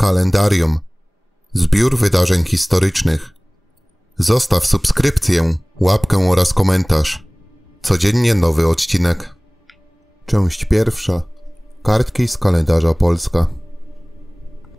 Kalendarium. Zbiór wydarzeń historycznych. Zostaw subskrypcję, łapkę oraz komentarz. Codziennie nowy odcinek. Część pierwsza. Kartki z kalendarza Polska.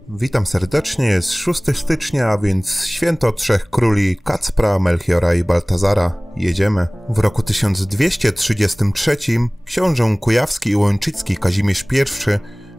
Witam serdecznie, jest 6 stycznia, więc święto trzech króli Kacpra, Melchiora i Baltazara. Jedziemy. W roku 1233 książę kujawski i łęczycki Kazimierz I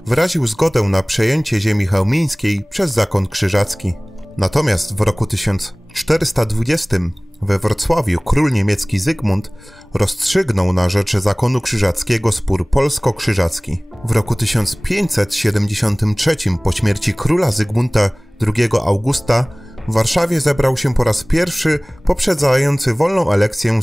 wyraził zgodę na przejęcie ziemi chełmińskiej przez zakon krzyżacki. Natomiast w roku 1420 we Wrocławiu król niemiecki Zygmunt rozstrzygnął na rzecz zakonu krzyżackiego spór polsko-krzyżacki. W roku 1573 po śmierci króla Zygmunta II Augusta w Warszawie zebrał się po raz pierwszy poprzedzający wolną elekcję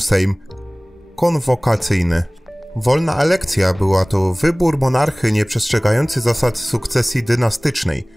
Sejm konwokacyjny. Wolna elekcja była to wybór monarchy nieprzestrzegający zasad sukcesji dynastycznej.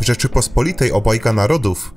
W Rzeczypospolitej obojga narodów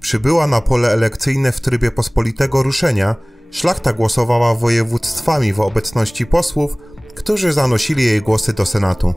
przybyła na pole elekcyjne w trybie pospolitego ruszenia, szlachta głosowała województwami w obecności posłów, którzy zanosili jej głosy do Senatu.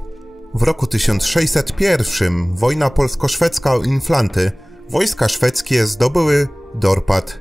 W roku 1601 wojna polsko-szwedzka o Inflanty, wojska szwedzkie zdobyły Dorpat,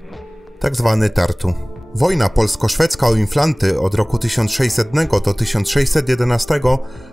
tzw. Tak Tartu. Wojna polsko-szwedzka o Inflanty od roku 1600 do 1611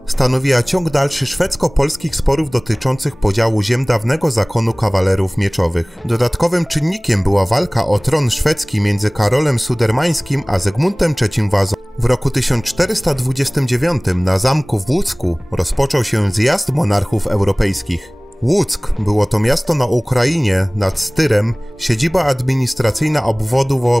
stanowiła ciąg dalszy szwedzko-polskich sporów dotyczących podziału ziem dawnego zakonu kawalerów mieczowych. Dodatkowym czynnikiem była walka o tron szwedzki między Karolem Sudermańskim a Zygmuntem III Wazą. W roku 1429 na zamku w Łódzku rozpoczął się zjazd monarchów europejskich. Łuck było to miasto na Ukrainie nad Styrem, siedziba administracyjna obwodu wo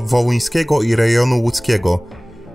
wołyńskiego i rejonu łódzkiego.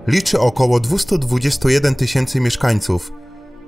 Liczy około 221 tysięcy mieszkańców.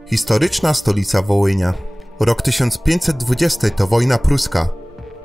Historyczna stolica Wołynia. Rok 1520 to wojna pruska.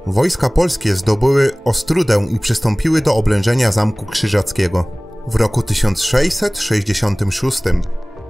Wojska polskie zdobyły Ostrudę i przystąpiły do oblężenia Zamku Krzyżackiego. W roku 1666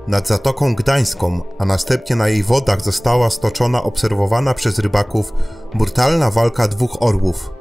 nad Zatoką Gdańską, a następnie na jej wodach została stoczona obserwowana przez rybaków brutalna walka dwóch orłów.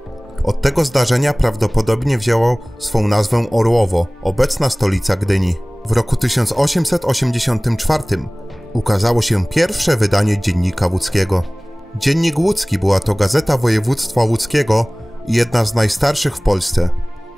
Od tego zdarzenia prawdopodobnie wzięło swą nazwę Orłowo, obecna stolica Gdyni. W roku 1884 ukazało się pierwsze wydanie Dziennika Łódzkiego. Dziennik Łódzki była to gazeta województwa łódzkiego i jedna z najstarszych w Polsce.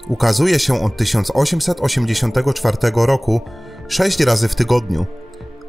Ukazuje się od 1884 roku sześć razy w tygodniu.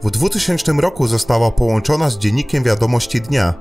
W 2000 roku została połączona z Dziennikiem Wiadomości Dnia.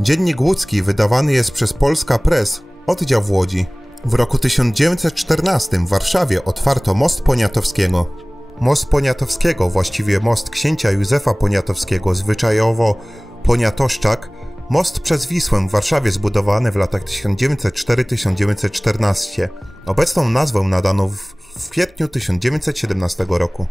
Dziennik łódzki wydawany jest przez Polska Press, oddział w Łodzi. W roku 1914 w Warszawie otwarto most Poniatowskiego. Most Poniatowskiego, właściwie most księcia Józefa Poniatowskiego, zwyczajowo Poniatoszczak, most przez Wisłę w Warszawie zbudowany w latach 1904-1914. Obecną nazwę nadano w, w kwietniu 1917 roku.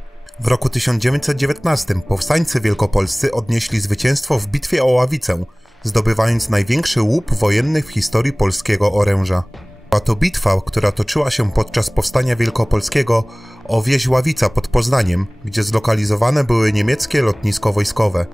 W roku 1919 powstańcy wielkopolscy odnieśli zwycięstwo w bitwie o Ławicę, zdobywając największy łup wojenny w historii polskiego oręża. Była to bitwa, która toczyła się podczas powstania wielkopolskiego o wieś Ławica pod Poznaniem, gdzie zlokalizowane były niemieckie lotnisko wojskowe.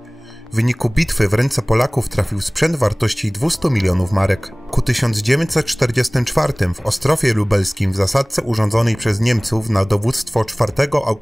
W wyniku bitwy w ręce Polaków trafił sprzęt wartości 200 milionów marek. Ku 1944 w Ostrofie Lubelskim w zasadce urządzonej przez Niemców na dowództwo 4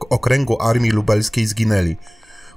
Okręgu Armii Lubelskiej zginęli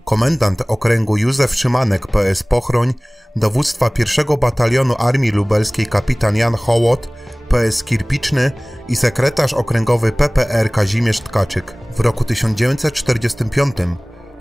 komendant okręgu Józef Szymanek PS Pochroń, dowództwa 1 Batalionu Armii Lubelskiej kapitan Jan Hołot, PS Kirpiczny i sekretarz okręgowy PPR Kazimierz Tkaczyk. W roku 1945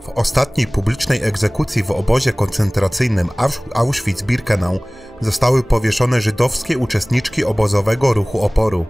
w ostatniej publicznej egzekucji w obozie koncentracyjnym Auschwitz-Birkenau zostały powieszone żydowskie uczestniczki obozowego ruchu oporu.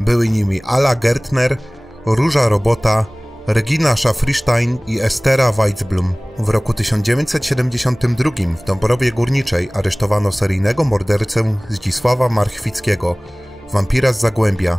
Były nimi Ala Gertner, Róża Robota, Regina Szafristein i Estera Weizblum. W roku 1972 w Dąbrowie Górniczej aresztowano seryjnego mordercę Zdzisława Marchwickiego, wampira z Zagłębia,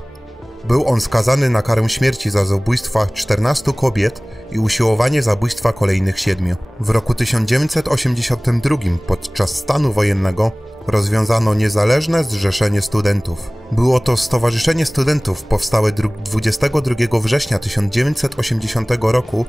był on skazany na karę śmierci za zabójstwa 14 kobiet i usiłowanie zabójstwa kolejnych siedmiu. W roku 1982 podczas stanu wojennego rozwiązano niezależne Zrzeszenie Studentów. Było to Stowarzyszenie Studentów powstałe 22 września 1980 roku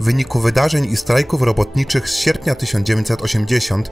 w wyniku wydarzeń i strajków robotniczych z sierpnia 1980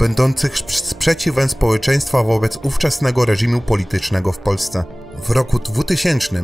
będących sprzeciwem społeczeństwa wobec ówczesnego reżimu politycznego w Polsce. W roku 2000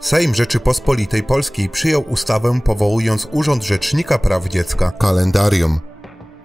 Sejm Rzeczypospolitej Polskiej przyjął ustawę powołując Urząd Rzecznika Praw Dziecka. Kalendarium.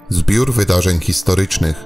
Zbiór wydarzeń historycznych.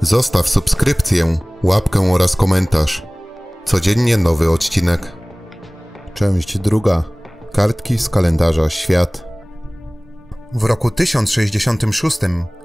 Zostaw subskrypcję, łapkę oraz komentarz. Codziennie nowy odcinek. Część druga. Kartki z kalendarza Świat. W roku 1066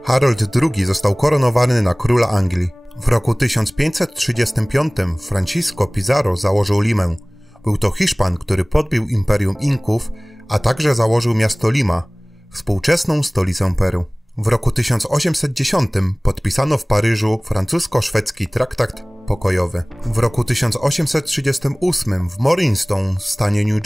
Harold II został koronowany na króla Anglii. W roku 1535 Francisco Pizarro założył Limę. Był to Hiszpan, który podbił imperium Inków, a także założył miasto Lima, współczesną stolicę Peru. W roku 1810 podpisano w Paryżu francusko-szwedzki traktat pokojowy. W roku 1838 w Morristown w stanie New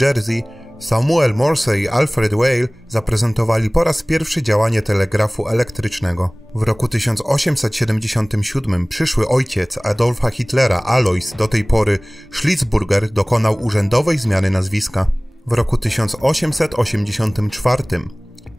Jersey Samuel Morse i Alfred Whale zaprezentowali po raz pierwszy działanie telegrafu elektrycznego. W roku 1877 przyszły ojciec Adolfa Hitlera, Alois, do tej pory Schlitzburger, dokonał urzędowej zmiany nazwiska. W roku 1884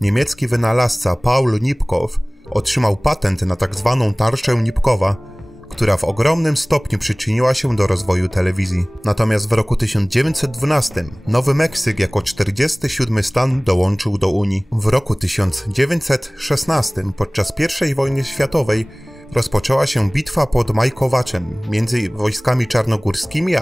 niemiecki wynalazca Paul Nipkow otrzymał patent na tzw. Tak tarczę Nipkowa, która w ogromnym stopniu przyczyniła się do rozwoju telewizji. Natomiast w roku 1912 Nowy Meksyk jako 47 stan dołączył do Unii. W roku 1916 podczas I wojny światowej rozpoczęła się bitwa pod Majkowaczem między wojskami czarnogórskimi a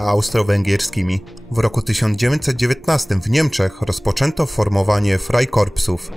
austro-węgierskimi. W roku 1919 w Niemczech rozpoczęto formowanie Freikorpsów,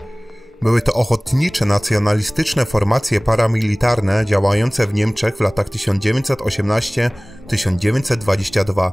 były to ochotnicze nacjonalistyczne formacje paramilitarne działające w Niemczech w latach 1918-1922,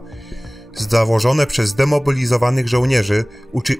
założone przez demobilizowanych żołnierzy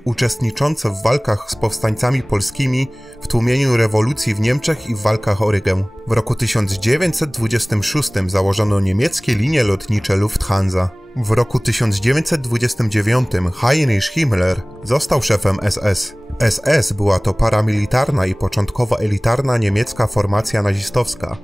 uczestniczące w walkach z powstańcami polskimi w tłumieniu rewolucji w Niemczech i w walkach o Rygę. W roku 1926 założono niemieckie linie lotnicze Lufthansa. W roku 1929 Heinrich Himmler został szefem SS. SS była to paramilitarna i początkowo elitarna niemiecka formacja nazistowska.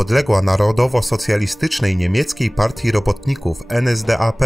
Podległa narodowo-socjalistycznej niemieckiej partii robotników NSDAP,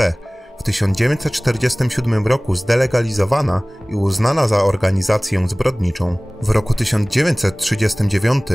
w 1947 roku zdelegalizowana i uznana za organizację zbrodniczą. W roku 1939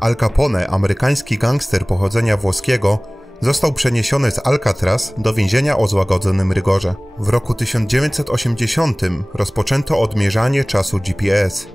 Al Capone, amerykański gangster pochodzenia włoskiego, został przeniesiony z Alcatraz do więzienia o złagodzonym rygorze. W roku 1980 rozpoczęto odmierzanie czasu GPS.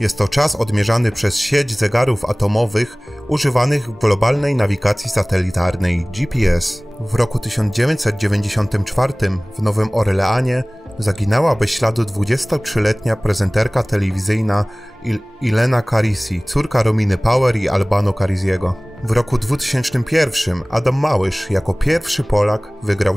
Jest to czas odmierzany przez sieć zegarów atomowych używanych w globalnej nawigacji satelitarnej GPS. W roku 1994 w Nowym Orleanie zaginęła bez śladu 23-letnia prezenterka telewizyjna Il Ilena Carisi, córka Rominy Power i Albano Carisiego. W roku 2001 Adam Małysz jako pierwszy Polak wygrał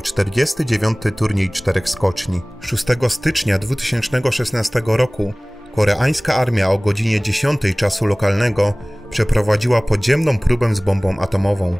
49. turniej czterech skoczni. 6 stycznia 2016 roku koreańska armia o godzinie 10 czasu lokalnego przeprowadziła podziemną próbę z bombą atomową.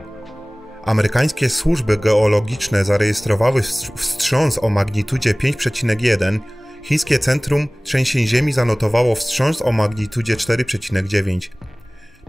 Amerykańskie służby geologiczne zarejestrowały wstrząs o magnitudzie 5,1, chińskie Centrum Trzęsień Ziemi zanotowało wstrząs o magnitudzie 4,9.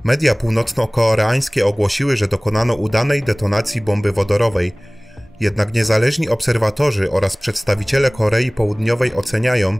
Media północno-koreańskie ogłosiły, że dokonano udanej detonacji bomby wodorowej. Jednak niezależni obserwatorzy oraz przedstawiciele Korei Południowej oceniają,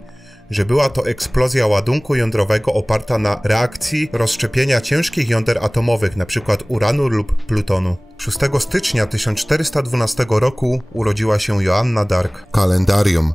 że była to eksplozja ładunku jądrowego oparta na reakcji rozszczepienia ciężkich jąder atomowych, np. uranu lub plutonu. 6 stycznia 1412 roku urodziła się Joanna Dark. Kalendarium.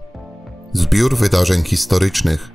Zbiór wydarzeń historycznych.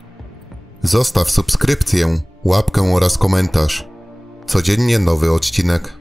Zostaw subskrypcję, łapkę oraz komentarz. Codziennie nowy odcinek.